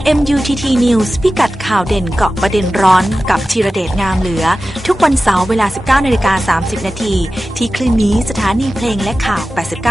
RMUTT News พิกัดข่าวเด่นเกาะประเด็นร้อนกับธีระเดชงามเหลือ ทุกวันเสาร์เวลา 19นาฬิกา30 นาที ที่คลื่นนี้สถานีเพลงและข่าว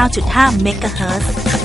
89.5เมกะเฮิร์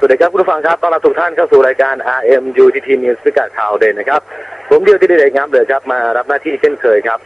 สวัสดีครับคุณผู้ฟังครับต้อนรับทุกท่านเข้าสู่รายการ RMUTT News พิกัดข่าวเด่นนะครับ ผมเดียวที่ได้งามเลือครับมารับหน้าที่เช่นเคยครับ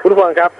คุณผู้ฟังครับ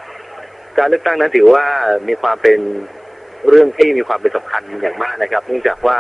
การเลือกตั้งนั้นถือว่ามีความเป็นเรื่องที่มีความเป็นสำคัญอย่างมากนะครับ เนื่องจากว่า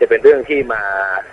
จะเป็นเรื่องที่มา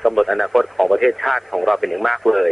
กำหนดอนาคตของประเทศชาติของเราเป็นอย่างมากเลย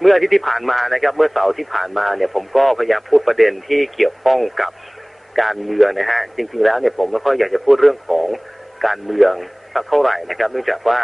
เมื่ออาทิตย์ที่ผ่านมานะครับ เมื่อเสาร์ที่ผ่านมาเนี่ย ผมก็พยายามพูดประเด็นที่เกี่ยวข้องกับการเมืองนะฮะจริงๆแล้วเนี่ยผมไม่ค่อยอยากจะพูดเรื่องของการเมือง สักเท่าไหร่นะครับ เนื่องจากว่า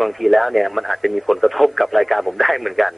บางทีแล้วเนี่ยมันอาจจะมีผลกระทบกับรายการผมได้เหมือนกัน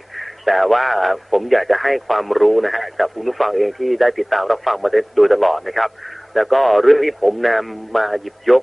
แต่ว่าผมอยากจะให้ความรู้นะฮะกับคุณผู้ฟังเองที่ได้ติดตามรับฟังมาโดยตลอดนะครับ แล้วก็เรื่องที่ผมนำมาหยิบยก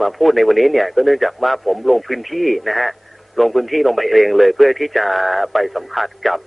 มาพูดในวันนี้เนี่ย ก็เนื่องจากว่าผมลงพื้นที่นะฮะลงพื้นที่ลงไปเองเลย เพื่อที่จะไปสัมผัสกับ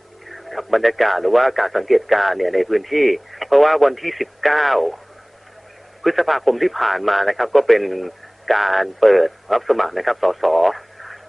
กับบรรยากาศหรือว่าการสังเกตการณ์เนี่ยในพื้นที่ เพราะว่าวันที่ 19 พฤษภาคมที่ผ่านมานะครับ ก็เป็น การเปิดรับสมัครนะครับ สส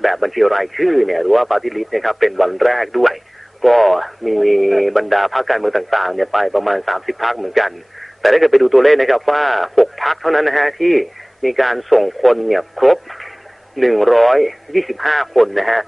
แบบบัญชีรายชื่อเนี่ยหรือว่าปาร์ตี้ลิสต์นะครับเป็นวันแรกด้วย ก็มีบรรดาพรรคการเมืองต่างๆเนี่ยไปประมาณ 30พรรคเหมือนกัน แต่ถ้าเกิดไปดูตัวเลขนะครับว่า 6พรรคเท่านั้นนะฮะที่มีการส่งคนเนี่ยครบ 125 คนนะฮะ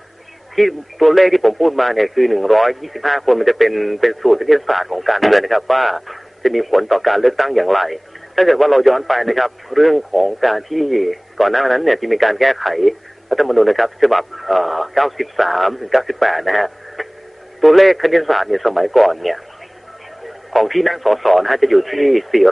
ที่ตัวเลขที่ผมพูดมาเนี่ยคือ 125 คนมันจะเป็นเป็นสูตรคณิตศาสตร์ของการเมืองนะครับว่าจะมีผลต่อการเลือกตั้งอย่างไร ถ้าเกิดว่าเราย้อนไปนะครับ เรื่องของการที่ก่อนหน้านั้นเนี่ยที่มีการแก้ไขรัฐธรรมนูญนะครับฉบับ93ถึง98 นะฮะตัวเลขคณิตศาสตร์เนี่ยสมัยก่อนเนี่ย ของที่นั่งสสนะฮะจะอยู่ที่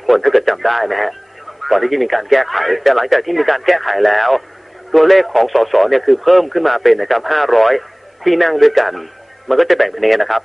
480 คนถ้าเกิดจำได้นะฮะก่อนที่จะมีการแก้ไข แต่หลังจากที่มีการแก้ไขแล้ว ตัวเลขของสสเนี่ยคือเพิ่มขึ้นมาเป็นนะครับ 500 ที่นั่งด้วยกัน มันก็จะแบ่งเป็นยังไงนะครับ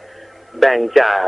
แบ่งจาก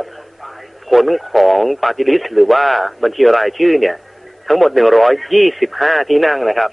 ผลของปาร์ตี้ลิสหรือว่าบัญชีรายชื่อเนี่ย ทั้งหมด 125 ที่นั่งนะครับ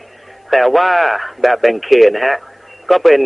แต่ว่าแบบแบ่งเขตนะฮะก็เป็น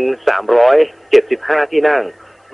375 ที่นั่ง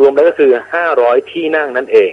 รวมแล้วก็คือ 500 ที่นั่งนั่นเอง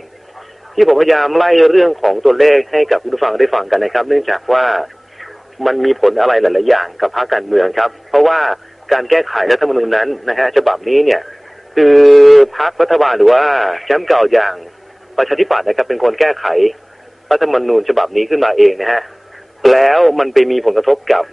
ที่ผมพยายามไล่เรื่องของตัวเลขให้กับคุณผู้ฟังได้ฟังกันนะครับ เนื่องจากว่ามันมีผลอะไรหลาย ๆ อย่างกับภาคการเมืองครับ เพราะว่าการแก้ไขรัฐธรรมนูญนั้นนะฮะฉบับนี้เนี่ย คือพรรครัฐบาลหรือว่าแชมป์เก่าอย่าง ประชาธิปัตย์นะครับเป็นคนแก้ไขรัฐธรรมนูญฉบับนี้ขึ้นมาเองนะฮะแล้วมันไปมีผลกระทบกับ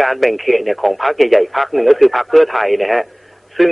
การแบ่งเขตเนี่ยของพรรคใหญ่ๆพรรคหนึ่งก็คือพรรคเพื่อไทยนะฮะซึ่ง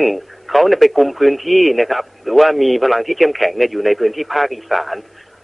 เขาเนี่ยไปกลุ่มพื้นที่นะครับ หรือว่ามีพลังที่เข้มแข็งเนี่ยอยู่ในพื้นที่ภาคอีสาน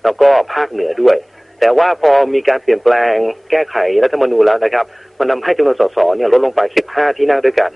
แล้วก็ภาคเหนือด้วย แต่ว่าพอมีการเปลี่ยนแปลงแก้ไขรัฐธรรมนูญแล้วนะครับ มันทาให้จำนวนสสเนี่ยลดลงไป 15 ที่นั่งด้วยกัน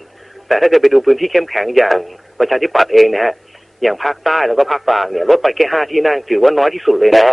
แต่ถ้าเกิดไปดูพื้นที่เข้มแข็งอย่างประชาธิปัตย์เองนะฮะ อย่างภาคใต้แล้วก็ภาคกลางเนี่ยลดไปแค่5ที่นั่งถือว่าน้อยที่สุดเลยนะ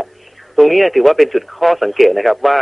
ตรงนี้ถือว่าเป็นจุดข้อสังเกตนะครับว่า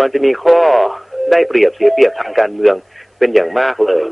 มันจะมีข้อได้เปรียบเสียเปรียบทางการเมืองเป็นอย่างมากเลย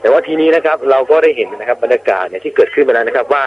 แต่ว่าทีนี้นะครับเราก็ได้เห็นนะครับบรรยากาศเนี่ยที่เกิดขึ้นไปแล้วนะครับว่า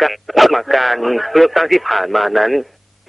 การสมัครการเลือกตั้งที่ผ่านมานั้น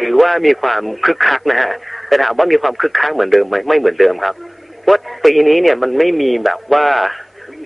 ถือว่ามีความคึกคักนะฮะแต่ถามว่ามีความคึกคักเหมือนเดิมไหมไม่เหมือนเดิมครับเพราปีนี้เนี่ยมันไม่มีแบบว่า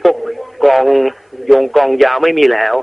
พวกกอง ยงกองยาวไม่มีแล้ว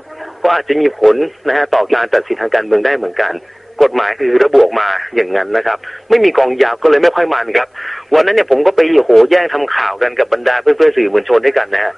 ก็อาจจะมีผลนะฮะต่อการตัดสินทางการเมืองได้เหมือนกัน กฎหมายคือระบวกมาอย่างนั้นนะครับ ไม่มีกองยาวก็เลยไม่ค่อยมันครับ วันนั้นเนี่ยผมก็ไปโหแย่งทำข่าวกันกับบรรดาเพื่อนๆสื่อมวลชนด้วยกันนะฮะ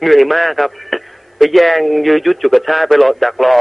เหนื่อยมากครับ ไปแย่งยื้อยุดจุกรชากไปรอดักรอ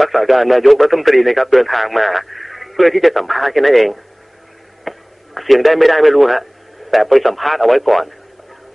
รักษาการนายกรัฐมนตรีนะครับ เดินทางมา เพื่อที่จะสัมภาษณ์แค่นั้นเอง เสียงได้ไม่ได้ไม่รู้ฮะแต่ไปสัมภาษณ์เอาไว้ก่อน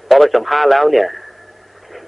พอไปสัมภาษณ์แล้วเนี่ย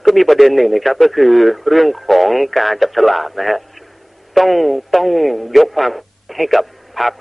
ก็มีประเด็นหนึ่งนะครับ ก็คือเรื่องของการจับฉลากนะฮะต้องต้องยกความให้กับพรรค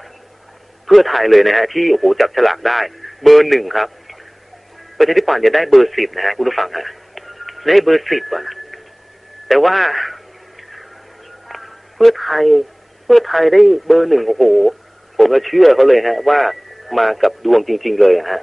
เพื่อไทยเลยนะฮะที่โอ้โหจับฉลากได้ เบอร์หนึ่งครับประชาธิปัตย์จะได้เบอร์สิบนะฮะคุณผู้ฟังฮะได้เบอร์สิบอะ แต่ว่า เพื่อไทยเพื่อไทยได้เบอร์หนึ่งโอ้โห ผมก็เชื่อเขาเลยฮะ ว่ามากับดวงจริง ๆ เลยฮะ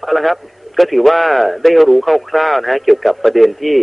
เอาละครับ ก็ถือว่าได้รู้คร่าวๆนะฮะเกี่ยวกับประเด็นที่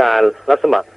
การรับสมัคร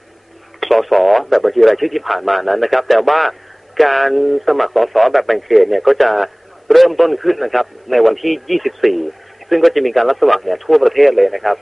สสแบบบัญชีรายชื่อที่ผ่านมานั้นนะครับ แต่ว่าการสมัครสสแบบแบ่งเขตเนี่ยก็จะเริ่มต้นขึ้นนะครับ ในวันที่ 24 ซึ่งก็จะมีการรับสมัครเนี่ยทั่วประเทศเลยนะครับ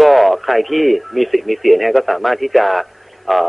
ก็ใครที่มีสิทธิ์มีเสียงนะก็สามารถที่จะ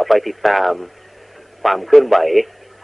ไปติดตามความเคลื่อนไหว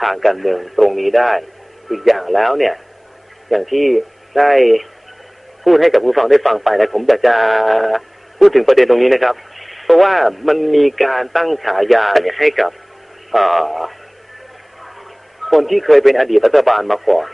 ทางการเมืองตรงนี้ได้ อีกอย่างแล้วเนี่ย อย่างที่ได้ พูดให้กับผู้ฟังได้ฟังไปนะผมอยากจะพูดถึงประเด็นตรงนี้นะครับ เพราะว่ามันมีการตั้งฉายาเนี่ยให้กับคนที่เคยเป็นอดีตรัฐบาลมาก่อน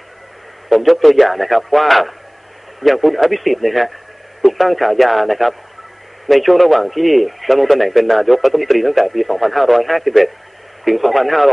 ผมยกตัวอย่างนะครับว่าอย่างคุณอภิสิทธิ์นะฮะถูกตั้งฉายานะครับ ในช่วงระหว่างที่ดำรงตำแหน่งเป็นนายกรัฐมนตรีตั้งแต่ปี 2551 ถึง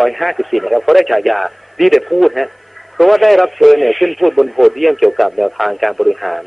2554 นะครับเขาได้ฉายาดีเด็ดพูดฮะเพราะว่าได้รับเชิญเนี่ยขึ้นพูดบนโพเดียมเกี่ยวกับแนวทางการบริหาร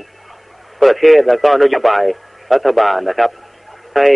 ประเทศแล้วก็นโยบายรัฐบาลนะครับ ให้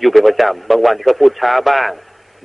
อยู่เป็นประจำบางวันก็พูดช้าบ้าง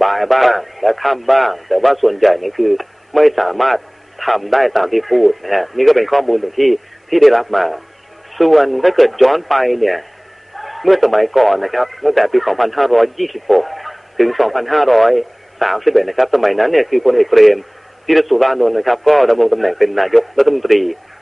บ่ายบ้างและค่ำบ้าง แต่ว่าส่วนใหญ่นี่คือไม่สามารถทำได้ตามที่พูดนะฮะนี่ก็เป็นข้อมูลหนึ่งที่ที่ได้รับมา ส่วนถ้าเกิดย้อนไปเนี่ย เมื่อสมัยก่อนนะครับ ตั้งแต่ปี 2526 ถึง 2531 นะครับ สมัยนั้นเนี่ยคือพลเอกเปรมทิรสุรานนท์นะครับ ก็ดำรงตำแหน่งเป็นนายกรัฐมนตรี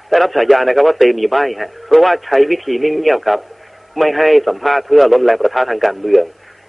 ได้รับฉายานะครับว่าเตมีใบฮะเพราะว่าใช้วิธีนิ่งเงียบครับ ไม่ให้สัมภาษณ์เพื่อลดแรงประทะทางการเมือง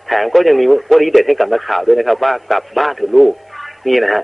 แถมก็ยังมีวลีเด็ดให้กับนักข่าวด้วยนะครับ ว่ากลับบ้านถอะลูกนี่นะฮะ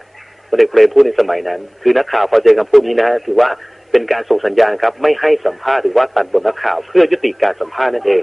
พลเอกเปรมพูดในสมัยนั้น คือนักข่าวพอเจอคำพูดนี้นะฮะถือว่าเป็นการส่งสัญญาณครับ ไม่ให้สัมภาษณ์หรือว่าตัดบทนักข่าว เพื่อยุติการสัมภาษณ์นั่นเอง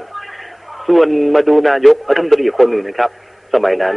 ส่วนมาดูนายกรัฐมนตรีคนหนึ่งนะครับ สมัยนั้น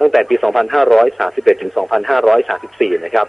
ตั้งแต่ปี 2531 ถึง 2534 นะครับ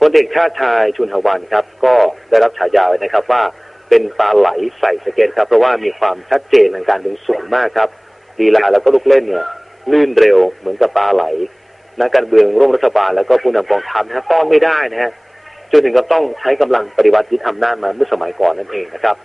พลเอกชาติชายชุนหวันครับ ก็ได้รับฉายาไว้นะครับว่าเป็นปลาไหลใส่สเก็ตครับเพราะว่ามีความชัดเจนในการดึงส่วนมากครับดีลาแล้วก็ลูกเล่นเนี่ยลื่นเร็วเหมือนกับปลาไหลนักการเมืองร่วมรัฐบาลแล้วก็ผู้นำกองทัพนะต้อนไม่ได้นะฮะจนถึงกับต้องใช้กำลังปฏิวัติยึดอำนาจมาเมื่อสมัยก่อนนั่นเองนะครับ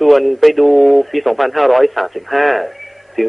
ส่วนไปดูปี 2535 ถึง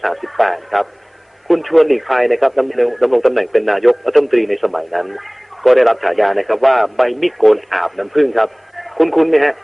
2538 ครับ คุณชวนหลีกภัยนะครับดำรงดำรงตำแหน่งเป็นนายกรัฐมนตรีในสมัยนั้น ก็ได้รับฉายานะครับ ว่าใบมีดโกนอาบน้ำพึ่งครับ คุณคุณไหมฮะ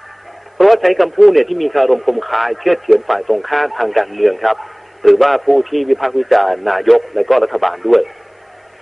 เพราะว่าใช้คำพูดเนี่ยที่มีคารมคมคายเชื่อเฉือนฝ่ายตรงข้ามทางการเมืองครับ หรือว่าผู้ที่วิพากษ์วิจารณ์นายกและก็รัฐบาลด้วย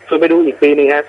ส่วนไปดูอีกปีนึงฮะ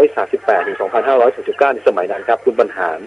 2538 ถึง 2569ในสมัยนั้นครับ คุณบรรหาร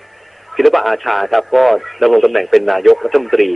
ศิลปะอาชาครับ ก็ดำรงตำแหน่งเป็นนายกรัฐมนตรี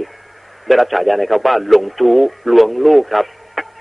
ได้รับฉายานะครับว่าหลงจู้ลวงลูกครับ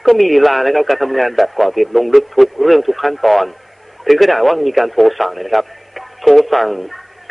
ก็มีลีลานะครับการทำงานแบบก่อติดลงลึกทุกเรื่องทุกขั้นตอน ถึงขนาดว่ามีการโทรสั่งนะครับ โทรสั่ง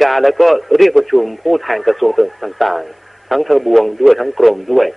การแล้วก็เรียกประชุมผู้แทนกระทรวงต่างๆ ทั้งเทบวงด้วยทั้งกรมด้วย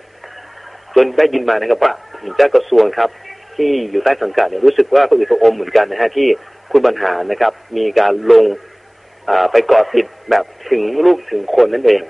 จนได้ยินมานะครับว่าเจ้ากระทรวงครับ ที่อยู่ใต้สังกัดเนี่ยรู้สึกว่าพระอืดพระอมเหมือนกันนะฮะที่คุณบรรหารนะครับ มีการลงไปก่อติดแบบถึงลูกถึงคนนั่นเอง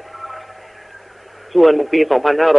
ส่วนปี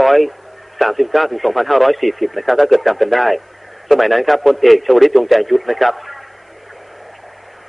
2539 ถึง 2540 นะครับ ถ้าเกิดจำกันได้ สมัยนั้นครับพลเอกชวลิตจงใจยุทธนะครับ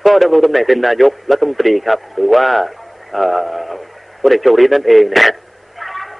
ก็ดำรงตำแหน่งเป็นนายกรัฐมนตรีครับ หรือว่าพลเอกชวลิตนั่นเองนะฮะ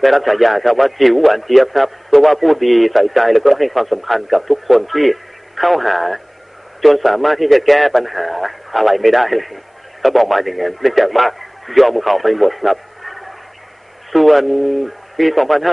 ได้รับฉายาครับว่าจิ๋วหวานเจี๊ยบครับ เพราะว่าผู้ดีใส่ใจแล้วก็ให้ความสำคัญกับทุกคนที่เข้าหา จนสามารถที่จะแก้ปัญหาอะไรไม่ได้เลยเขาบอกมาอย่างนั้นเนื่องจากว่ายอมเขาไปหมดครับ ส่วนปี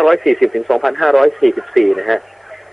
2540 ถึง 2544 นะฮะ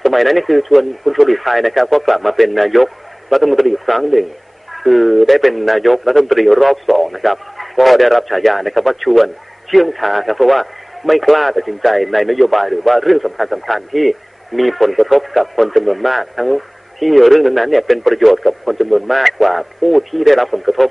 สมัยนั้นนี่คือชวนคุณชวนหลีกภัยนะครับ ก็กลับมาเป็นนายกรัฐมนตรีอีกครั้งหนึ่ง คือได้เป็นนายกรัฐมนตรีรอบสองนะครับ ก็ได้รับฉายานะครับว่าชวนเชื่องช้าครับเพราะว่าไม่กล้าตัดสินใจในนโยบายหรือว่าเรื่องสำคัญสำคัญที่มีผลกระทบกับคนจำนวนมาก ทั้งที่เรื่องนั้นเนี่ยเป็นประโยชน์กับคนจำนวนมากกว่า ผู้ที่ได้รับผลกระทบ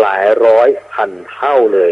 หลายร้อยพันเท่าเลย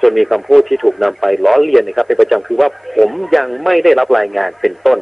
จนมีคำพูดที่ถูกนำไปล้อเลียนนะครับเป็นประจำคือว่าผมยังไม่ได้รับรายงานเป็นต้น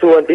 ส่วนปี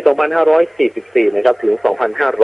2544 นะครับ ถึง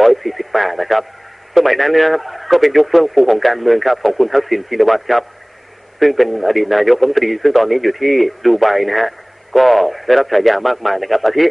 2548 นะครับ สมัยนั้นนะครับก็เป็นยุคเฟื่องฟูของการเมืองครับของคุณทักษิณชินวัตรครับ ซึ่งเป็นอดีตนายกรัฐมนตรี ซึ่งตอนนี้อยู่ที่ดูไบนะฮะก็ได้รับฉายามากมายนะครับ อาทิ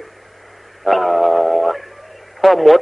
พ่อมด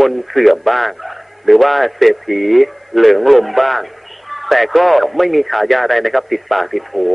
บนเสื่อมบ้าง หรือว่าเศรษฐีเหลืองลมบ้าง แต่ก็ไม่มีฉายาใดนะครับ ติดปากติดหู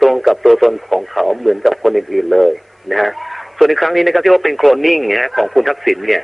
ตรงกับตัวตนของเขาเหมือนกับคนอื่นๆเลยนะฮะส่วนในครั้งนี้นะครับที่ว่าเป็นโคลนนิ่งนะฮะของคุณทักษิณเนี่ย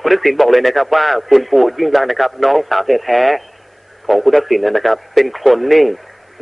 คุณทักษิณบอกเลยนะครับ ว่าคุณปู่ยิ่งรักนะครับ น้องสาวแท้ๆของคุณทักษิณนะครับ เป็นคนนิ่ง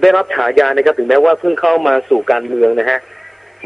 ได้รับฉายานะครับ ถึงแม้ว่าเพิ่งเข้ามาสู่การเมืองนะฮะ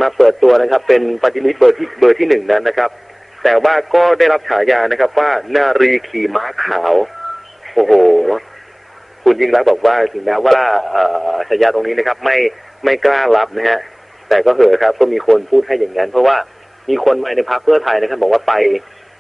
มาเปิดตัวนะครับ เป็นปฏิริษีเบอร์ที่เบอร์ที่หนึ่งนั้นนะครับ แต่ว่าก็ได้รับฉายานะครับว่านารีขี่ม้าขาว โอ้โหคุณยิ่งรักบอกว่าถึงแม้ว่าฉายาตรงนี้นะครับ ไม่ไม่กล้ารับนะฮะแต่ก็เหอะครับ ก็มีคนพูดให้อย่างนั้น เพราะว่ามีคนมาในพักเพื่อไทยนะครับ บอกว่าไป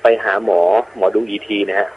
ไปหาหมอหมอดูอีทีนะฮะ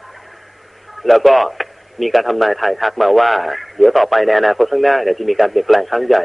แล้วก็มีการทำนายทายทักมาว่า เดี๋ยวต่อไปในอนาคตข้างหน้าเนี่ยจะมีการเปลี่ยนแปลงครั้งใหญ่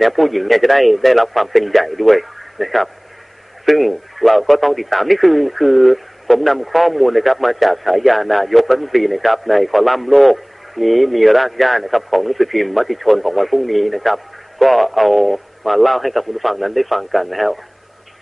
นี่ยผู้หญิงเนี่ยจะได้ได้รับความเป็นใหญ่ด้วยนะครับ ซึ่งเราก็ต้องติดตามนี่คือคือผมนำข้อมูลนะครับ มาจากฉายานายกรัฐมนตรีนะครับ ในคอลัมน์โลกนี้มีรากหญ้านะครับ ของหนังสือพิมพ์มติชนของวันพรุ่งนี้นะครับ ก็เอามาเล่าให้กับคุณฟังนั้นได้ฟังกันนะฮะ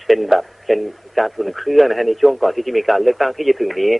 เป็นแบบเป็นการอุ่นเครื่องนะฮะในช่วงก่อนที่จะมีการเลือกตั้งที่จะถึงนี้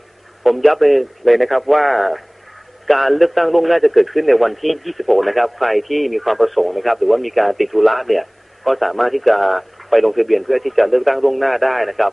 ผมย้ำเลยเลยนะครับว่าการเลือกตั้งล่วงหน้าจะเกิดขึ้นในวันที่ 26 นะครับ ใครที่มีความประสงค์นะครับ หรือว่ามีการติดธุระเนี่ย ก็สามารถที่จะไปลงทะเบียนเพื่อที่จะเลือกตั้งล่วงหน้าได้นะครับ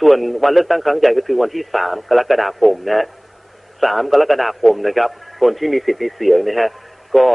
ส่วนวันเลือกตั้งครั้งใหญ่ก็คือวันที่ 3 กรกฎาคมนะฮะ 3 กรกฎาคมนะครับ คนที่มีสิทธิ์มีเสียงนะฮะ ก็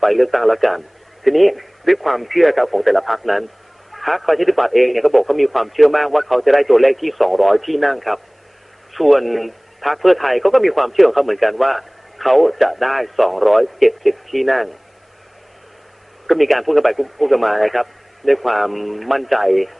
ไปเลือกตั้งแล้วกัน ทีนี้ด้วยความเชื่อครับของแต่ละพรรคนั้น พรรคประชาธิปัตย์เองเนี่ยเขาบอกเขามีความเชื่อมากว่าเขาจะได้ตัวเลขที่ 200 ที่นั่งครับ ส่วนพรรคเพื่อไทยเขาก็มีความเชื่อของเขาเหมือนกันว่าเขาจะได้ 270 ที่นั่ง ก็มีการพูดกันไปพูดกันมานะครับ ด้วยความมั่นใจ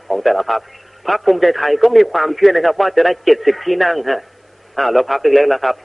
ของแต่ละพรรคพรรคภูมิใจไทยก็มีความเชื่อนะครับ ว่าจะได้ 70 ที่นั่งฮะอ้าวแล้วพรรคเล็กๆแล้วครับ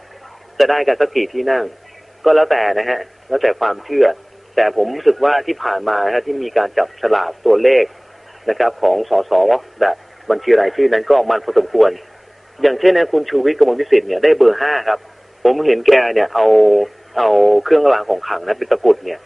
จะได้กันสักกี่ที่นั่ง ก็แล้วแต่นะฮะ แล้วแต่ความเชื่อ แต่ผมรู้สึกว่าที่ผ่านมานะที่มีการจับฉลากตัวเลข นะครับของสสแบบบัญชีรายชื่อนั้นก็มันพอสมควร อย่างเช่นนะคุณชูวิทย์กมลวิสิทธิ์เนี่ยได้เบอร์ห้าครับ ผมเห็นแกเนี่ยเอาเอาเครื่องรางของขลังนะเป็นตะกุดเนี่ย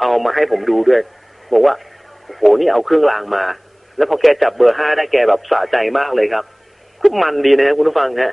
เอามาให้ผมดูด้วย บอกว่าโอ้โหนี่เอาเครื่องรางมา แล้วพอแกจับเบอร์ห้าได้แกแบบสะใจมากเลยครับก็มันดีนะคุณผู้ฟังฮะ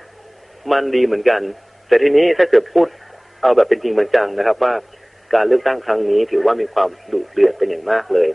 มันดีเหมือนกัน แต่ทีนี้ถ้าเกิดพูดเอาแบบเป็นจริงเป็นจังนะครับ ว่าการเลือกตั้งครั้งนี้ถือว่ามีความดุเดือดเป็นอย่างมากเลย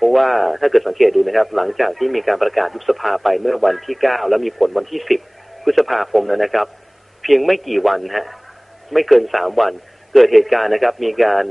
เพราะว่าถ้าเกิดสังเกตดูนะครับ หลังจากที่มีการประกาศยุบสภาไปเมื่อวันที่เก้าแล้วมีผลวันที่สิบพฤษภาคมนะครับ เพียงไม่กี่วันฮะไม่เกินสามวันเกิดเหตุการณ์นะครับ มีการ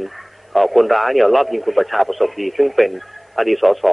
คนร้ายเนี่ยรอบยิงคุณประชาประสบดี ซึ่งเป็นอดีตสส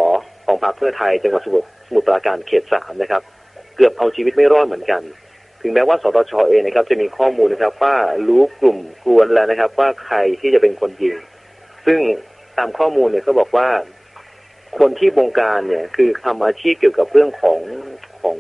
ของพรรคเพื่อไทยจังหวัดสมุทรสมุทรปราการเขตสามนะครับ เกือบเอาชีวิตไม่รอดเหมือนกัน ถึงแม้ว่าสตชเองนะครับ จะมีข้อมูลนะครับว่ารู้กลุ่มกวนแล้วนะครับ ว่าใครที่จะเป็นคนยิง ซึ่งตามข้อมูลเนี่ยเขาบอกว่า คนที่บงการเนี่ยคือทำอาชีพเกี่ยวกับเรื่องของของ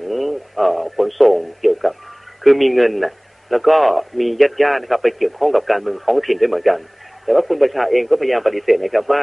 อขนส่งเกี่ยวกับ คือมีเงินนะแล้วก็มีญาติญาตินะครับ ไปเกี่ยวข้องกับการเมืองท้องถิ่นด้วยเหมือนกัน แต่ว่าคุณประชาเองก็พยายามปฏิเสธนะครับว่า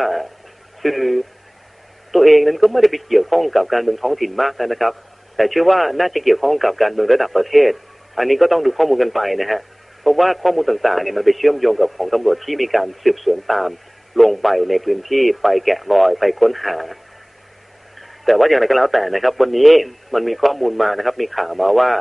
คือตัวเองนั้นก็ไม่ได้ไปเกี่ยวข้องกับการเมืองท้องถิ่นมากนะครับ แต่เชื่อว่าน่าจะเกี่ยวข้องกับการเมืองระดับประเทศ อันนี้ก็ต้องดูข้อมูลกันไปนะฮะเพราะว่าข้อมูลต่างๆเนี่ยมันไปเชื่อมโยงกับของตำรวจที่มีการสืบสวนตาม ลงไปในพื้นที่ไปแกะรอยไปค้นหา แต่ว่าอย่างไรก็แล้วแต่นะครับ วันนี้มันมีข้อมูลมานะครับ มีข่าวมาว่า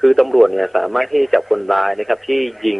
คือตำรวจเนี่ยสามารถที่จะจับคนร้ายนะครับ ที่ยิง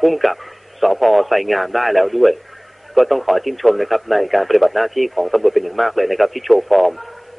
พุ่มกับสพใส่งามได้แล้วด้วย ก็ต้องขอชื่นชมนะครับ ในการปฏิบัติหน้าที่ของตำรวจเป็นอย่างมากเลยนะครับ ที่โชว์ฟอร์ม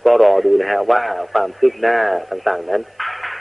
ก็รอดูนะฮะว่าความคืบหน้าต่างๆนั้น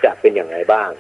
จะเป็นอย่างไรบ้าง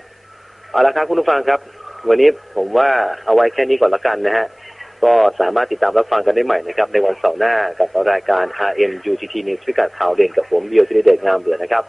เอาละครับคุณผู้ฟังครับ วันนี้ผมว่าเอาไว้แค่นี้ก่อนละกันนะฮะ ก็สามารถติดตามรับฟังกันได้ใหม่นะครับในวันเสาร์หน้ากับรายการ RM UTT News พิกัดข่าวเด่นกับผมเบียวจิริเดชงามเหลือนะครับ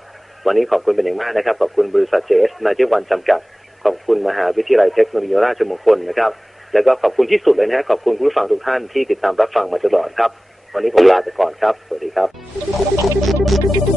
วันนี้ขอบคุณเป็นอย่างมากนะครับ ขอบคุณบริษัท JS นาเจวันจำกัด ขอบคุณมหาวิทยาลัยเทคโนโลยีราชมงคลนะครับ แล้วก็ขอบคุณที่สุดเลยนะฮะขอบคุณผู้ฟังทุกท่านที่ติดตามรับฟังมาตลอดครับ วันนี้ผมลาไปก่อนครับ สวัสดีครับ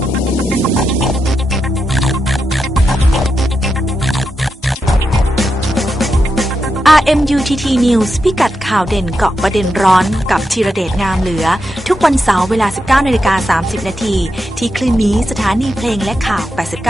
MUTT News พิกัดข่าวเด่นเกาะประเด็นร้อนกับธีระเดชงามเหลือ ทุกวันเสาร์เวลา 19นาฬิกา30 นาทีที่คลื่นนี้สถานีเพลงและข่าว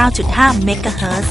89.5เมกะเฮิร์